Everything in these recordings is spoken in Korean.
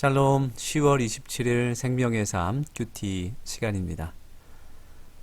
샬롬 10월 27일 생명의 삶 큐티 시간입니다.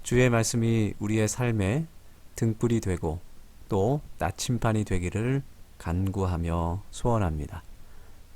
주의 말씀이 우리의 삶에 등불이 되고 또 나침반이 되기를 간구하며 소원합니다.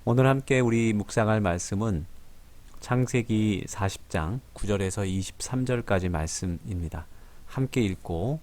오늘 함께 우리 묵상할 말씀은 창세기 40장 9절에서 23절까지 말씀입니다. 함께 읽고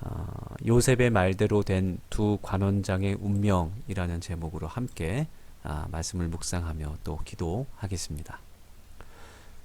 어, 요셉의 말대로 된 두 관원장의 운명이라는 제목으로 함께 아, 말씀을 묵상하며 또 기도하겠습니다.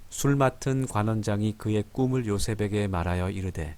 술 맡은 관원장이 그의 꿈을 요셉에게 말하여 이르되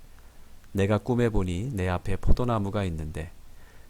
내가 꿈에 보니 내 앞에 포도나무가 있는데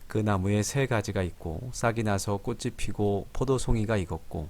그 나무에 세 가지가 있고 싹이 나서 꽃이 피고 포도송이가 익었고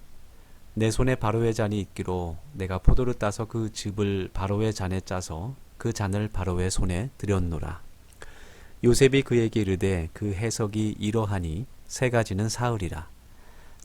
내 손에 바로의 잔이 있기로 내가 포도를 따서 그 즙을 바로의 잔에 짜서 그 잔을 바로의 손에 들였노라. 요셉이 그에게 이르되 그 해석이 이러하니 세 가지는 사흘이라.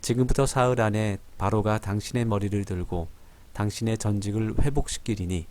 지금부터 사흘 안에 바로가 당신의 머리를 들고 당신의 전직을 회복시키리니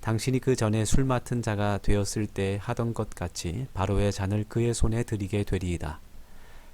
당신이 그 전에 술 맡은 자가 되었을 때 하던 것 같이 바로의 잔을 그의 손에 드리게 되리이다.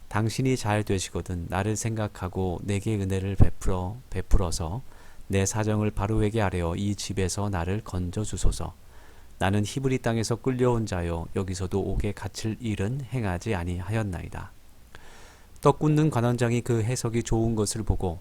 당신이 잘 되시거든 나를 생각하고 내게 은혜를 베풀어 베풀어서 내 사정을 바로에게 아뢰어 이 집에서 나를 건져 주소서. 나는 히브리 땅에서 끌려온 자요 여기서도 옥에 갇힐 일은 행하지 아니하였나이다. 떡 굽는 관원장이 그 해석이 좋은 것을 보고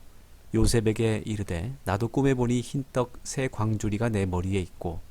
요셉에게 이르되 나도 꿈에 보니 흰떡 새 광주리가 내 머리에 있고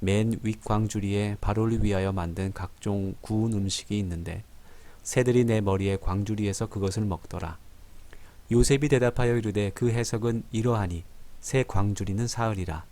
맨 윗 광주리에 바로를 위하여 만든 각종 구운 음식이 있는데 새들이 내 머리에 광주리에서 그것을 먹더라. 요셉이 대답하여 이르되 그 해석은 이러하니 새 광주리는 사흘이라.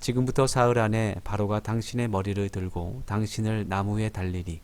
지금부터 사흘 안에 바로가 당신의 머리를 들고 당신을 나무에 달리니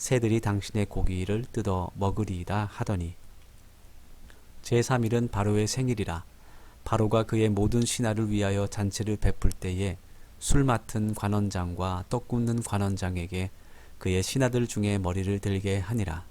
새들이 당신의 고기를 뜯어 먹으리이다 하더니 제3일은 바로의 생일이라 바로가 그의 모든 신하를 위하여 잔치를 베풀 때에 술 맡은 관원장과 떡 굽는 관원장에게 그의 신하들 중에 머리를 들게 하니라.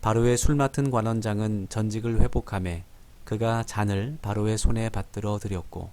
바로의 술 맡은 관원장은 전직을 회복함에 그가 잔을 바로의 손에 받들어 드렸고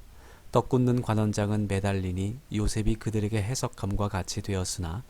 떡 굽는 관원장은 매달리니 요셉이 그들에게 해석함과 같이 되었으나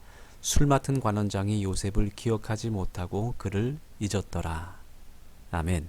술 맡은 관원장이 요셉을 기억하지 못하고 그를 잊었더라. 아멘.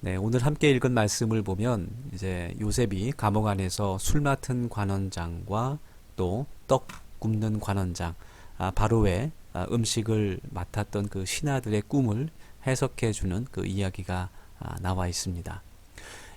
네, 오늘 함께 읽은 말씀을 보면 이제 요셉이 감옥 안에서 술 맡은 관원장과 또 떡 굽는 관원장, 아, 바로의 아, 음식을 맡았던 그 신하들의 꿈을 해석해 주는 그 이야기가 아, 나와 있습니다.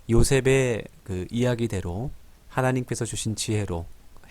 요셉의 그 이야기대로 하나님께서 주신 지혜로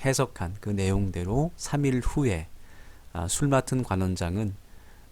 해석한 그 내용대로 3일 후에 아, 술 맡은 관원장은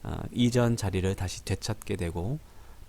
아, 이전 자리를 다시 되찾게 되고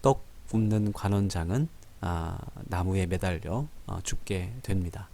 떡 굽는 관원장은 아, 나무에 매달려 어, 죽게 됩니다.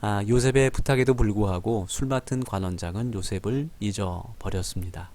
아, 요셉의 부탁에도 불구하고 술 맡은 관원장은 요셉을 잊어버렸습니다.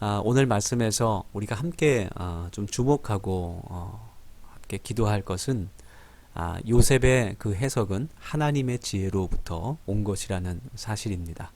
아, 오늘 말씀에서 우리가 함께 어, 좀 주목하고 어, 함께 기도할 것은 아, 요셉의 그 해석은 하나님의 지혜로부터 온 것이라는 사실입니다.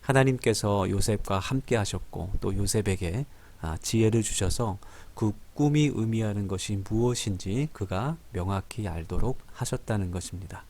하나님께서 요셉과 함께 하셨고 또 요셉에게 아, 지혜를 주셔서 그 꿈이 의미하는 것이 무엇인지 그가 명확히 알도록 하셨다는 것입니다.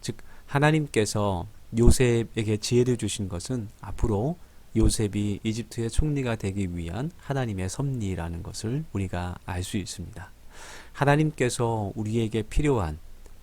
즉 하나님께서 요셉에게 지혜를 주신 것은 앞으로 요셉이 이집트의 총리가 되기 위한 하나님의 섭리라는 것을 우리가 알 수 있습니다. 하나님께서 우리에게 필요한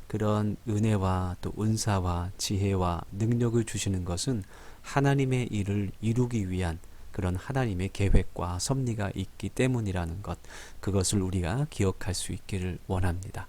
그런 은혜와 또 은사와 지혜와 능력을 주시는 것은 하나님의 일을 이루기 위한 그런 하나님의 계획과 섭리가 있기 때문이라는 것, 그것을 우리가 기억할 수 있기를 원합니다.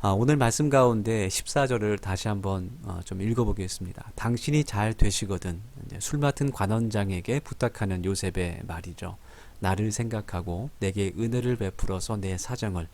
아, 오늘 말씀 가운데 14절을 다시 한번 어, 좀 읽어보겠습니다. 당신이 잘 되시거든 술 맡은 관원장에게 부탁하는 요셉의 말이죠. 나를 생각하고 내게 은혜를 베풀어서 내 사정을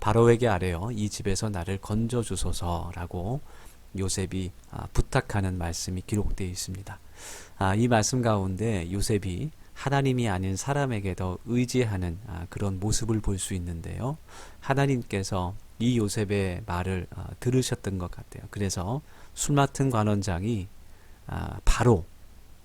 바로에게 아뢰어 이 집에서 나를 건져 주소서라고 요셉이 아, 부탁하는 말씀이 기록되어 있습니다. 아, 이 말씀 가운데 요셉이 하나님이 아닌 사람에게 더 의지하는 아, 그런 모습을 볼 수 있는데요. 하나님께서 이 요셉의 말을 아, 들으셨던 것 같아요. 그래서 술 맡은 관원장이 아, 바로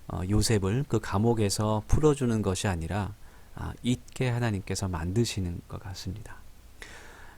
어, 요셉을 그 감옥에서 풀어주는 것이 아니라 아, 잊게 하나님께서 만드시는 것 같습니다.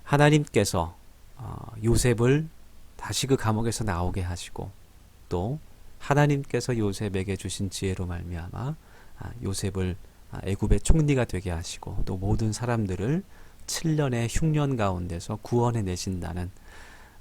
하나님께서 어, 요셉을 다시 그 감옥에서 나오게 하시고 또 하나님께서 요셉에게 주신 지혜로 말미암아 아, 요셉을 아, 애굽의 총리가 되게 하시고 또 모든 사람들을 7년의 흉년 가운데서 구원해 내신다는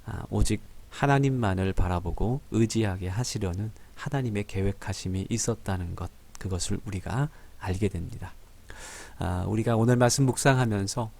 아, 오직 하나님만을 바라보고 의지하게 하시려는 하나님의 계획하심이 있었다는 것 그것을 우리가 알게 됩니다. 아, 우리가 오늘 말씀 묵상하면서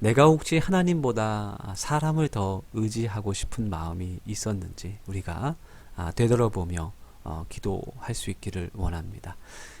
내가 혹시 하나님보다 사람을 더 의지하고 싶은 마음이 있었는지 우리가 아, 되돌아보며 어, 기도할 수 있기를 원합니다.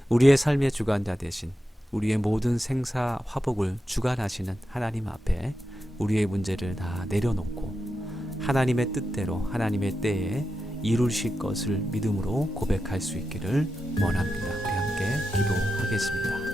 우리의 삶의 주관자 대신 우리의 모든 생사 화복을 주관하시는 하나님 앞에 우리의 문제를 다 내려놓고 하나님의 뜻대로 하나님의 때에 이루실 것을 믿음으로 고백할 수 있기를 원합니다. 우리 함께 기도하겠습니다.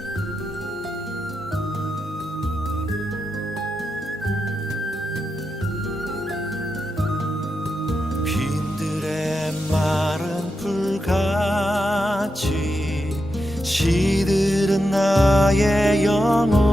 시들은 나의 영혼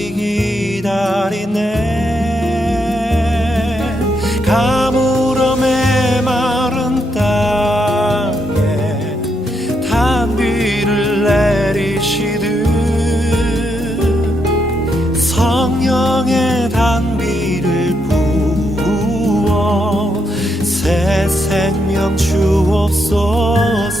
생명 주옵소서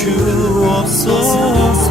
주옵소서.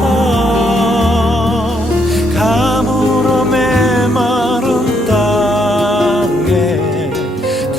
가물어 메마른 땅에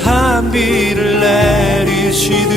단비를 내리시듯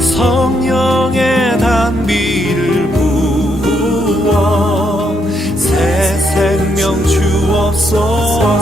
성령의 단비를 부어 새 생명 주옵소서